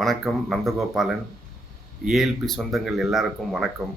வணக்கம் நந்தகோபாலன். ஏஎல்பி சொந்தங்கள் எல்லாருக்கும் வணக்கம்.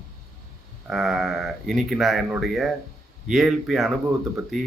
இன்றைக்கி நான் என்னுடைய ஏஎல்பி அனுபவத்தை பற்றி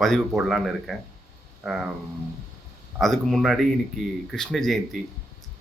பதிவு போடலான்னு இருக்கேன். அதுக்கு முன்னாடி இன்றைக்கி கிருஷ்ண ஜெயந்தி.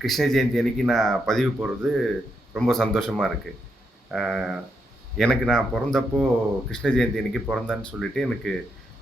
கிருஷ்ண ஜெயந்தி அன்னைக்கு நான் பதிவு போடுறது ரொம்ப சந்தோஷமாக இருக்குது எனக்கு நான் பிறந்தப்போ கிருஷ்ண ஜெயந்தி அன்றைக்கி பிறந்தேன்னு சொல்லிவிட்டு எனக்கு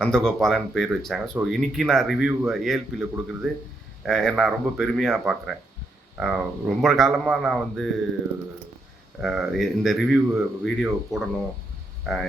நந்தகோபாலன் பேர் வச்சாங்க. ஸோ இன்றைக்கி நான் ரிவ்யூ ஏஎல்பியில் கொடுக்குறது நான் ரொம்ப பெருமையாக பார்க்குறேன். ரொம்ப காலமாக நான் வந்து இந்த ரிவ்யூ வீடியோ போடணும்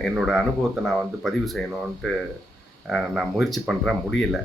என்னோட அனுபவத்தை நான் வந்து பதிவு செய்யணும்ன்ட்டு நான் முயற்சி பண்ணுறேன் முடியலை.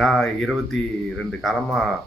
நான் இருபத்தி ரெண்டு காலமாக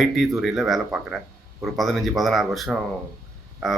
ஐடி துறையில் வேலை பார்க்குறேன். ஒரு பதினஞ்சு பதினாறு வருஷம்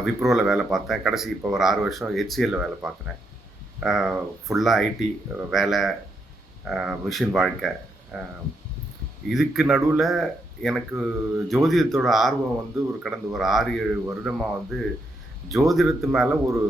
விப்ரோவில் வேலை பார்த்தேன். கடைசி இப்போ ஒரு ஆறு வருஷம் ஹெச்சிஎல்லில் வேலை பார்க்குறேன். ஃபுல்லாக ஐடி வேலை மிஷின் வாழ்க்கை இதுக்கு நடுவில் எனக்கு ஜோதிடத்தோட ஆர்வம் வந்து ஒரு கடந்த ஒரு ஆறு ஏழு வருடமாக வந்து ஜோதிடத்து மேலே ஒரு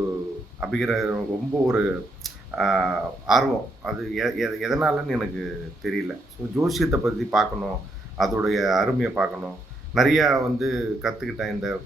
அபிகிர ரொம்ப ஒரு ஆர்வம். அது எ- எதனாலன்னு எனக்கு தெரியல. ஸோ ஜோசியத்தை பற்றி பார்க்கணும். அதோடைய அருமையை பார்க்கணும். நிறையா வந்து கற்றுக்கிட்டேன் இந்த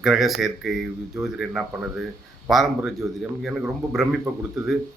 கிரக சேர்க்கை ஜோதிடம் என்ன பண்ணுது பாரம்பரிய ஜோதிடம் எனக்கு ரொம்ப பிரமிப்பை கொடுத்தது.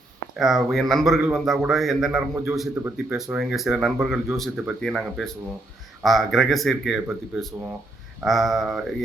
என் நண்பர்கள் வந்தால் கூட எந்த நேரமும் ஜோசியத்தை பற்றி பேசுவோம். எங்கள் சில நண்பர்கள் ஜோசியத்தை பற்றியே நாங்கள் பேசுவோம். கிரக சேர்க்கையை பற்றி பேசுவோம்.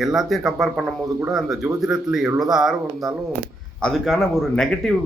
எல்லாத்தையும் கம்பேர் பண்ணும்போது கூட அந்த ஜோதிடத்தில் எவ்வளோதான் ஆர்வம் இருந்தாலும் அதுக்கான ஒரு நெகட்டிவ்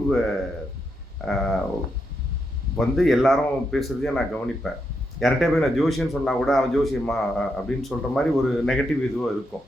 வந்து எல்லாரும் பேசுகிறதையும் நான் கவனிப்பேன். யார்கிட்டே போய் நான் ஜோசியம்னு சொன்னால் கூட அவன் ஜோசியமா அப்படின்னு சொல்கிற மாதிரி ஒரு நெகட்டிவ் இதுவும் இருக்கும்.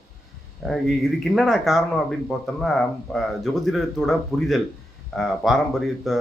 இதுக்கு என்னடா காரணம் அப்படின்னு பார்த்தோம்னா ஜோதிடத்தோட புரிதல். பாரம்பரியத்தை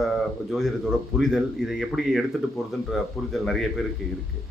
ஜோதிடத்தோட புரிதல் இதை எப்படி எடுத்துகிட்டு போகிறதுன்ற புரிதல் நிறைய பேருக்கு இருக்குது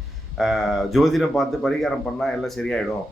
ஜோதிடம் பார்த்து பரிகாரம் பண்ணால் எல்லாம் சரியாயிடும்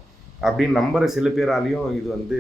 அப்படின்னு நம்புகிற சில பேராலையும் இது வந்து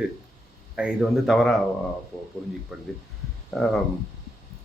இது வந்து தவறாக புரிஞ்சிக்கப்படுது.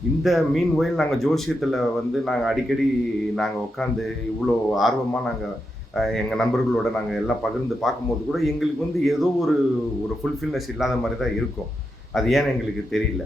இந்த மீன் ஒயில் நாங்கள் ஜோசியத்தில் வந்து நாங்கள் அடிக்கடி நாங்கள் உட்காந்து இவ்வளோ ஆர்வமாக நாங்கள் எங்கள் நண்பர்களோட நாங்கள் எல்லாம் பகிர்ந்து பார்க்கும்போது கூட எங்களுக்கு வந்து ஏதோ ஒரு ஒரு ஃபுல்ஃபில்னஸ் இல்லாத மாதிரி தான் இருக்கும். அது ஏன்னு எங்களுக்கு தெரியல.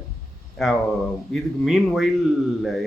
இதுக்கு மீன் வயல்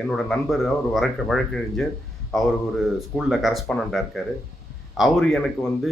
என்னோட நண்பர் அவர் வழக்க வழக்கறிஞர். அவர் ஒரு ஸ்கூலில் கரஸ்பாண்டாக இருக்கார். அவர் எனக்கு வந்து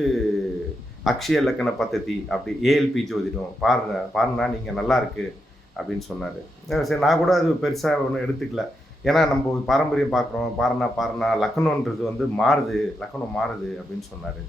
அக்ஷய லக்கண பத்ததி அப்படி ஏஎல்பி ஜோதிடம் பாருங்க பாருண்ணா நீங்கள் நல்லா இருக்கு அப்படின்னு சொன்னார். சரி நான் கூட அது பெருசாக ஒன்றும் எடுத்துக்கல. ஏன்னா நம்ம பாரம்பரியம் பார்க்குறோம் பாருண்ணா பாருண்ணா லக்கணன்றது வந்து மாறுது லக்கணம் மாறுது அப்படின்னு சொன்னார்.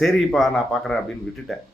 சரிப்பா நான் பார்க்குறேன் அப்படின்னு விட்டுட்டேன்.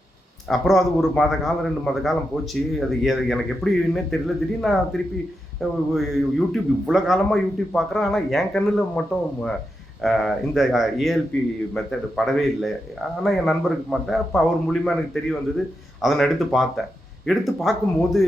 அப்புறம் அது ஒரு மாத காலம் ரெண்டு மாத காலம் போச்சு. அது எ- எனக்கு எப்படின்னே தெரியல. திடீர்னு நான் திருப்பி யூடியூப் இவ்வளோ காலமாக யூடியூப் பார்க்குறேன் ஆனால் என் கண்ணில் மட்டும் இந்த ஏஎல்பி மெத்தட் படவே இல்லை. ஆனால் என் நண்பருக்கு மாட்டேன். அப்போ அவர் மூலிமா எனக்கு தெரிய வந்தது. அதை எடுத்து பார்த்தேன். எடுத்து பார்க்கும்போது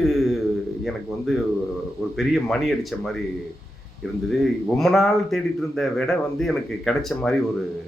எனக்கு வந்து ஒரு பெரிய மணி அடித்த மாதிரி இருந்தது. ரொம்ப நாள் தேடிட்டு இருந்த விடை வந்து எனக்கு கிடைச்ச மாதிரி ஒரு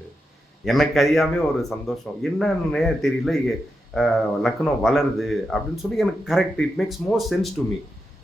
எனக்கு அறியாமே ஒரு சந்தோஷம். என்னன்னே தெரியல. எ- லக்னம் வளருது அப்படின்னு சொல்லி எனக்கு correct it makes more sense to me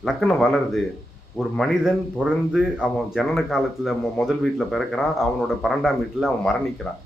லக்னம் வளருது. ஒரு மனிதன் பிறந்து அவன் ஜனன காலத்தில் முதல் வீட்டில் பிறக்கிறான் அவனோட பன்னெண்டாம் வீட்டில் அவன் மரணிக்கிறான்.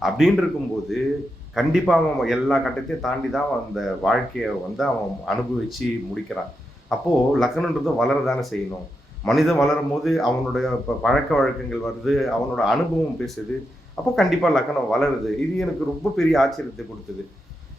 அப்படின்னு இருக்கும்போது கண்டிப்பாக அவன் எல்லா கட்டத்தையும் தாண்டி தான் அவன் அந்த வாழ்க்கையை வந்து அவன் அனுபவிச்சு முடிக்கிறான். அப்போது லக்னன்றதும் வளரதானே செய்யணும். மனிதன் வளரும் போது அவனுடைய இப்போ பழக்க வழக்கங்கள் வருது அவனோட அனுபவம் பேசுது. அப்போ கண்டிப்பாக லக்னம் வளருது. இது எனக்கு ரொம்ப பெரிய ஆச்சரியத்தை கொடுத்தது.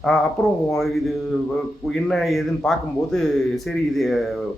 அப்புறம் இது என்ன ஏதுன்னு பார்க்கும்போது சரி இது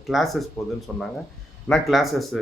கிளாஸஸ் போகுதுன்னு சொன்னாங்க. நான் கிளாஸஸ்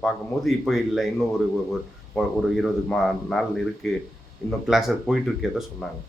பார்க்கும்போது இப்போ இல்லை இன்னும் ஒரு ஒரு- ஒரு இருபது மா நாள் இருக்குது இன்னும் கிளாஸஸ் போயிட்டுருக்கேதோ சொன்னாங்க.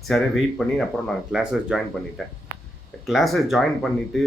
சரி வெயிட் பண்ணி அப்புறம் நான் கிளாஸஸ் ஜாயின் பண்ணிட்டேன். கிளாஸஸ் ஜாயின் பண்ணிவிட்டு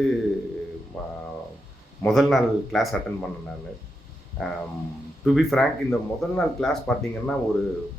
முதல் நாள் கிளாஸ் அட்டன் பண்ணேன் நான். டு பி ஃப்ரேங்க் இந்த முதல் நாள் கிளாஸ் பார்த்தீங்கன்னா ஒரு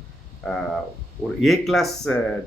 ஒரு ஏ கிளாஸ்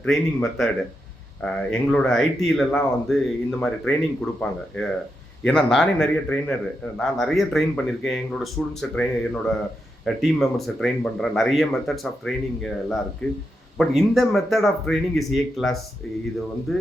ட்ரைனிங் மெத்தடு எங்களோட ஐடியிலலாம் வந்து இந்த மாதிரி ட்ரைனிங் கொடுப்பாங்க. ஏன்னா நானே நிறைய ட்ரெயினர் நான் நிறைய ட்ரெயின் பண்ணியிருக்கேன். எங்களோட ஸ்டூடெண்ட்ஸை ட்ரெயின் என்னோட டீம் மெம்பர்ஸை ட்ரெயின் பண்ணுறேன் நிறைய மெத்தட்ஸ் ஆஃப் ட்ரைனிங் எல்லாம் இருக்குது பட் இந்த method of training is a class இது வந்து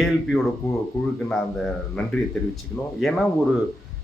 ஏஎல்பியோட கு குழுக்கு நான் அந்த நன்றியை தெரிவிச்சுக்கணும். ஏன்னா ஒரு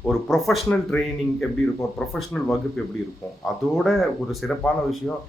ஒரு ப்ரொஃபஷ்னல் ட்ரைனிங் எப்படி இருக்கும்? ப்ரொஃபஷ்னல் வகுப்பு எப்படி இருக்கும்? அதோட ஒரு சிறப்பான விஷயம்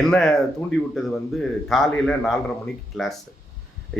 என்ன தூண்டி விட்டது வந்து காலையில் நாலரை மணிக்கு கிளாஸு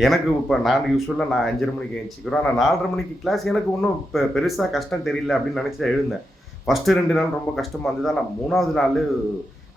எனக்கு இப்போ நான் யூஸ்வலாக நான் அஞ்சரை மணிக்கு எழுந்திக்கிறோம் ஆனால் நாலரை மணிக்கு கிளாஸ் எனக்கு ஒன்றும் இப்போ பெருசாக கஷ்டம் தெரியல அப்படின்னு நினச்சி தான் எழுந்தேன். ஃபஸ்ட்டு ரெண்டு நாள் ரொம்ப கஷ்டமாக இருந்தது. ஆனால் மூணாவது நாள்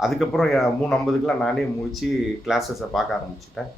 அதுக்கப்புறம் என் மூணு ஐம்பதுக்கெலாம் நானே முடிச்சு கிளாஸஸை பார்க்க ஆரம்பிச்சிட்டேன்.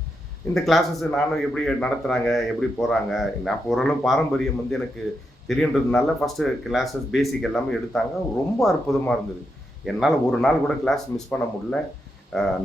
இந்த கிளாஸஸ் நானும் எப்படி நடத்துகிறாங்க எப்படி போகிறாங்க நான் ஓரளவு பாரம்பரியம் வந்து எனக்கு தெரியுன்றதுனால ஃபஸ்ட்டு கிளாஸஸ் பேசிக் எல்லாமே எடுத்தாங்க. ரொம்ப அற்புதமாக இருந்தது. என்னால் ஒரு நாள் கூட கிளாஸ் மிஸ் பண்ண முடியல.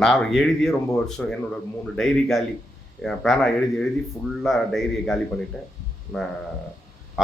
நான் எழுதியே ரொம்ப வருஷம் என்னோட மூணு டைரி காலி. பேனா எழுதி எழுதி ஃபுல்லாக டைரியை காலி பண்ணிட்டேன்.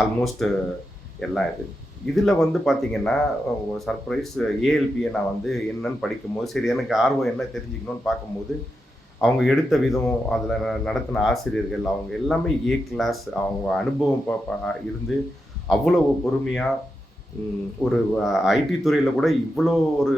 ஆல்மோஸ்ட் எல்லாம் இது. இதில் வந்து பார்த்தீங்கன்னா சர்ப்ரைஸ் ஏஎல்பியை நான் வந்து என்னன்னு படிக்கும்போது சரி எனக்கு ஆர்வம் என்ன தெரிஞ்சுக்கணும்னு பார்க்கும்போது அவங்க எடுத்த விதம் அதில் நடத்தின ஆசிரியர்கள் அவங்க எல்லாமே ஏ கிளாஸ் அவங்க அனுபவம் இருந்து அவ்வளோ பொறுமையாக ஒரு ஐடி துறையில் கூட இவ்வளோ ஒரு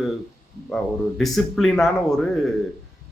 ஒரு டிசிப்ளினான ஒரு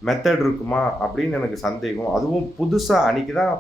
மெத்தட் இருக்குமா அப்படின்னு எனக்கு சந்தேகம். அதுவும் புதுசாக அன்றைக்கி தான்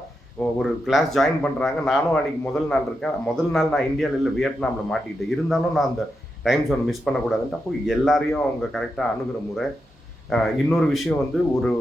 ஒரு கிளாஸ் ஜாயின் பண்ணுறாங்க நானும் அன்றைக்கி முதல் நாள் இருக்கேன். முதல் நாள் நான் இந்தியாவில் இல்லை வியட்நாமில் மாட்டிக்கிட்டேன். இருந்தாலும் நான் அந்த டைம் ஜோன் மிஸ் பண்ணக்கூடாதுன்ட்டு அப்போ எல்லாரையும் அவங்க கரெக்டாக அணுகிற முறை இன்னொரு விஷயம் வந்து ஒரு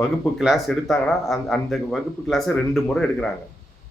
வகுப்பு கிளாஸ் எடுத்தாங்கன்னா அந் அந்த வகுப்பு கிளாஸை ரெண்டு முறை எடுக்கிறாங்க.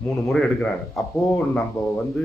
மூணு முறை எடுக்கிறாங்க. அப்போது நம்ம வந்து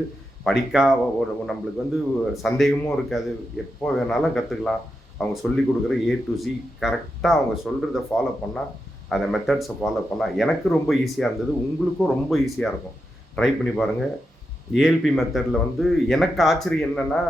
படிக்கா ஒரு நம்மளுக்கு வந்து சந்தேகமும் இருக்காது. எப்போ வேணாலும் கற்றுக்கலாம் அவங்க சொல்லி கொடுக்குற ஏ டு சி கரெக்டாக அவங்க சொல்கிறத ஃபாலோ பண்ணால் அந்த மெத்தட்ஸை ஃபாலோ பண்ணால் எனக்கு ரொம்ப ஈஸியாக இருந்தது. உங்களுக்கும் ரொம்ப ஈஸியாக இருக்கும். ட்ரை பண்ணி பாருங்கள் ஏஎல்பி மெத்தடில் வந்து எனக்கு ஆச்சரியம் என்னென்னா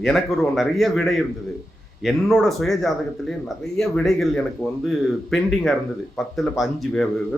எனக்கு ஒரு நிறைய விடை இருந்தது. என்னோட சுய ஜாதகத்திலே நிறைய விடைகள் எனக்கு வந்து பெண்டிங்காக இருந்தது. பத்தில் இப்போ அஞ்சு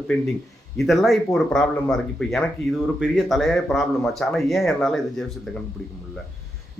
பெண்டிங் இதெல்லாம் இப்போ ஒரு ப்ராப்ளமாக இருக்குது இப்போ எனக்கு இது ஒரு பெரிய தலையாய ப்ராப்ளம் ஆச்சு. ஆனால் ஏன் என்னால் இது ஜெயசத்தை கண்டுபிடிக்க முடியல?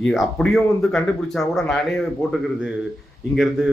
இ- அப்படியும் வந்து கண்டுபிடிச்சா கூட நானே போட்டுக்கிறது இங்கேருந்து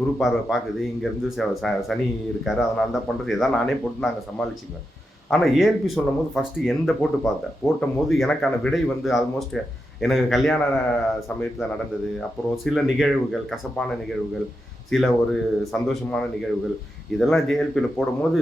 குரு பார்வை பார்க்குது. இங்கேருந்து சனி இருக்காரு. அதனால தான் பண்ணுறது எதாவது நானே போட்டு நாங்கள் சமாளிச்சுக்குவேன். ஆனால் ஏஎல்பி சொல்லும் போது ஃபஸ்ட்டு எந்த போட்டு பார்த்தேன். போட்டும் போது எனக்கான விடை வந்து ஆல்மோஸ்ட் எனக்கு கல்யாண சமயத்தில் நடந்தது. அப்புறம் சில நிகழ்வுகள் கசப்பான நிகழ்வுகள் சில ஒரு சந்தோஷமான நிகழ்வுகள் இதெல்லாம் ஜேஎல்பியில் போடும்போது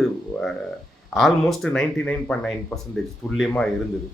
almost ninety nine point nine percentage துல்லியமாக இருந்தது.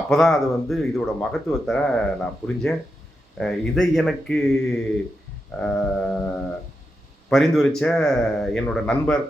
அப்போ தான் அது வந்து இதோட மகத்துவத்தை நான் புரிஞ்சேன். இதை எனக்கு பரிந்துரைச்ச என்னோட நண்பர்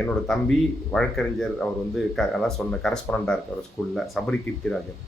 என்னோட தம்பி வழக்கறிஞர் அவர் வந்து க அதான் சொன்ன கரஸ்பாண்டாக இருக்கார் ஸ்கூலில் சபரி கீர்த்திராஜன்.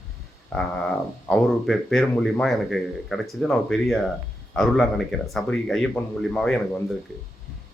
அவர் பேர் பேர் மூலியமாக எனக்கு கிடைச்சிது. நான் ஒரு பெரிய அருளாக நினைக்கிறேன். சபரி ஐயப்பன் மூலியமாகவே எனக்கு வந்திருக்கு.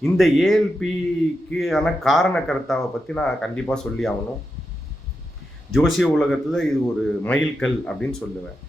இந்த ஏஎல்பிக்கு ஆனால் காரண கருத்தாவை பற்றி நான் கண்டிப்பாக சொல்லி ஆகணும். ஜோசிய உலகத்தில் இது ஒரு மைல்கல் அப்படின்னு சொல்லுவேன்.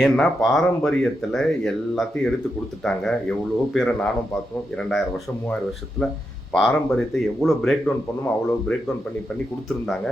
ஏன்னா பாரம்பரியத்தில் எல்லாத்தையும் எடுத்து கொடுத்துட்டாங்க. எவ்வளோ பேரை நானும் பார்த்தோம். இரண்டாயிரம் வருஷம் மூவாயிரம் வருஷத்தில் பாரம்பரியத்தை எவ்வளோ பிரேக் டவுன் பண்ணுமோ அவ்வளோ பிரேக் டவுன் பண்ணி பண்ணி கொடுத்துருந்தாங்க.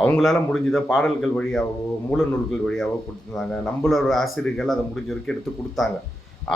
அவங்களால முடிஞ்சதை பாடல்கள் வழியாகவோ மூல நூல்கள் வழியாகவோ கொடுத்துருந்தாங்க. நம்மளோட ஆசிரியர்கள் அதை முடிஞ்ச வரைக்கும் எடுத்து கொடுத்தாங்க.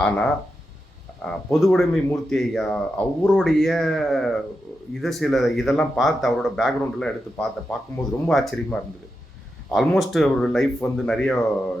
ஆனால் பொது உடைமை மூர்த்தி ஐயா அவருடைய இதை சில இதெல்லாம் பார்த்து அவரோட பேக்ரவுண்டெல்லாம் எடுத்து பார்த்த பார்க்கும்போது ரொம்ப ஆச்சரியமாக இருந்தது. ஆல்மோஸ்ட் ஒரு லைஃப் வந்து நிறைய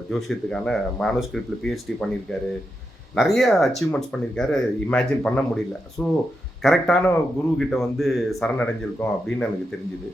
ஜோசியத்துக்கான மானோஸ்கிரிப்டில் பிஹெச்டி பண்ணியிருக்காரு. நிறைய அச்சீவ்மெண்ட்ஸ் பண்ணியிருக்காரு. இமேஜின் பண்ண முடியல. ஸோ கரெக்டான குரு கிட்ட வந்து சரணடைஞ்சிருக்கோம் அப்படின்னு எனக்கு தெரிஞ்சுது.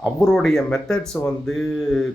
அவருடைய மெத்தட்ஸை வந்து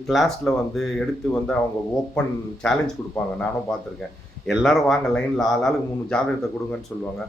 கிளாஸில் வந்து எடுத்து வந்து அவங்க ஓப்பன் சேலஞ்ச் கொடுப்பாங்க. நானும் பார்த்துருக்கேன். எல்லாரும் வாங்க லைனில் ஆள் ஆளுக்கு மூணு ஜாதகத்தை கொடுங்கன்னு சொல்லுவாங்க.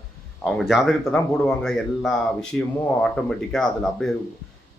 அவங்க ஜாதகத்தை தான் போடுவாங்க. எல்லா விஷயமும் ஆட்டோமேட்டிக்காக அதில் அப்படியே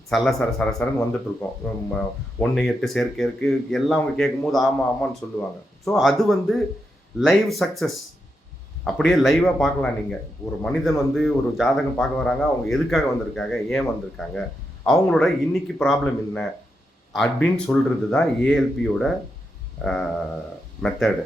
சல சர சர சரன்னு வந்துட்டு இருக்கோம் ஒன்று எட்டு சேர்க்கை இருக்குது எல்லாம் அவங்க கேட்கும்போது ஆமாம் ஆமான்னு சொல்லுவாங்க. ஸோ அது வந்து லைவ் சக்ஸஸ் அப்படியே லைவாக பார்க்கலாம் நீங்கள் ஒரு மனிதன் வந்து ஒரு ஜாதகம் பார்க்க வராங்க. அவங்க எதுக்காக வந்திருக்காங்க? ஏன் வந்திருக்காங்க? அவங்களோட இன்னைக்கு ப்ராப்ளம் என்ன? அப்படின்னு சொல்கிறது தான் ஏஎல்பியோட மெத்தடு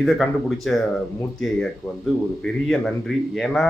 இதை கண்டுபிடிச்ச மூர்த்தி ஐயாக்கு வந்து ஒரு பெரிய நன்றி. ஏன்னா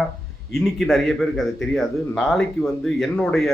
இன்னைக்கு நிறைய பேருக்கு அது தெரியாது. நாளைக்கு வந்து என்னுடைய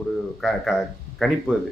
ஒரு க க கணிப்பு அது.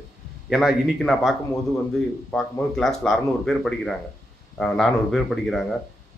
ஏன்னா இன்னைக்கு நான் பார்க்கும்போது வந்து பார்க்கும்போது கிளாஸில் அறநூறு பேர் படிக்கிறாங்க. நானூறு பேர் படிக்கிறாங்க.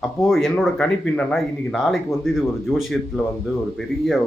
அப்போது என்னோடய கணிப்பு என்னன்னா இன்றைக்கி நாளைக்கு வந்து இது ஒரு ஜோசியத்தில் வந்து ஒரு பெரிய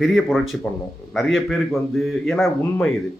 பெரிய புரட்சி பண்ணும். நிறைய பேருக்கு வந்து ஏன்னா உண்மை இது.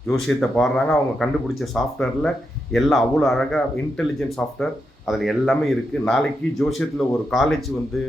ஜோசியத்தை பாடுறாங்க அவங்க கண்டுபிடிச்ச சாஃப்ட்வேரில் எல்லாம் அவ்வளோ அழகாக இன்டெலிஜென்ட் சாஃப்ட்வேர் அதில் எல்லாமே இருக்குது நாளைக்கு ஜோசியத்தில் ஒரு காலேஜ் வந்து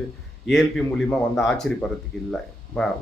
ஏஎல்பி மூலிமா வந்து ஆச்சரியப்படுறதுக்கு இல்லை.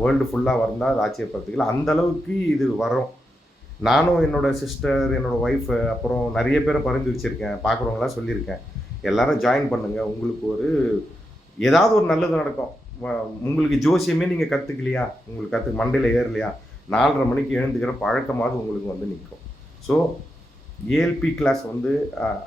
வேர்ல்டு ஃபுல்லாக வந்தால் அது ஆச்சரியப்படுறதுக்கு இல்லை. அந்த அளவுக்கு இது வரும். நானும் என்னோட சிஸ்டர் என்னோட ஒய்ஃப் அப்புறம் நிறைய பேரை பரிந்துரைச்சிருக்கேன் பார்க்குறவங்களாம் சொல்லியிருக்கேன். எல்லாரும் ஜாயின் பண்ணுங்கள் உங்களுக்கு ஒரு ஏதாவது ஒரு நல்லது நடக்கும். உங்களுக்கு ஜோசியமே நீங்கள் கற்றுக்கலையா உங்களுக்கு கற்று மண்டையில் ஏறலையா? நாலரை மணிக்கு எழுந்துக்கிற பழக்கமாவது உங்களுக்கு வந்து நிற்கும் ஸோ ஏஎல்பி கிளாஸ் வந்து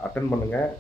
அட்டன் பண்ணுங்கள்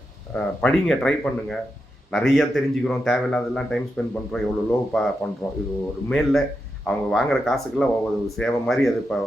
படிங்க ட்ரை பண்ணுங்கள் நிறைய தெரிஞ்சுக்கிறோம் தேவையில்லாதெல்லாம் டைம் ஸ்பெண்ட் பண்ணுறோம் எவ்வளோ லோ ப பண்ணுறோம் இது ஒரு மேலில் அவங்க வாங்குற காசுக்கெல்லாம் ஒவ்வொரு சேவை மாதிரி அது இப்போ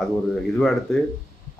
அது ஒரு இதுவாக எடுத்து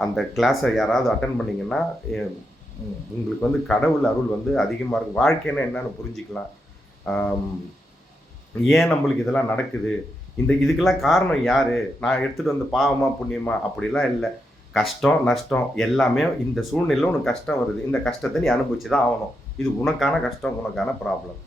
அந்த கிளாஸை யாராவது அட்டன் பண்ணிங்கன்னா உங்களுக்கு வந்து கடவுள் அருள் வந்து அதிகமாக இருக்கும். வாழ்க்கைன்னா என்னன்னு புரிஞ்சிக்கலாம். ஏன் நம்மளுக்கு இதெல்லாம் நடக்குது? இந்த இதுக்கெல்லாம் காரணம் யார்? நான் எடுத்துகிட்டு வந்த பாவமா புண்ணியமா அப்படிலாம் இல்லை. கஷ்டம் நஷ்டம் எல்லாமே இந்த சூழ்நிலையில் உனக்கு கஷ்டம் வருது. இந்த கஷ்டத்தை நீ அனுபவிச்சு தான் ஆகணும். இது உனக்கான கஷ்டம் உனக்கான ப்ராப்ளம்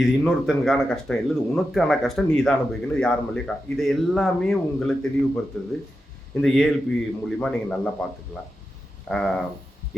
இது இன்னொருத்தனுக்கான கஷ்டம் இல்லை இது உனக்கான கஷ்டம் நீ தான் அனுபவிக்கணும் யார் மேலேயே கா இதை எல்லாமே உங்களை தெளிவுபடுத்துறது இந்த ஏஎல்பி மூலிமா நீங்கள் நல்லா பார்த்துக்கலாம்.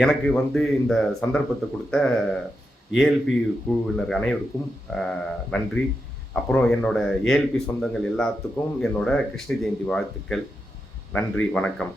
எனக்கு வந்து இந்த சந்தர்ப்பத்தை கொடுத்த ஏஎல்பி குழுவினர் அனைவருக்கும் நன்றி. அப்புறம் என்னோட ஏஎல்பி சொந்தங்கள் எல்லாத்துக்கும் என்னோட கிருஷ்ண ஜெயந்தி வாழ்த்துக்கள். நன்றி வணக்கம்.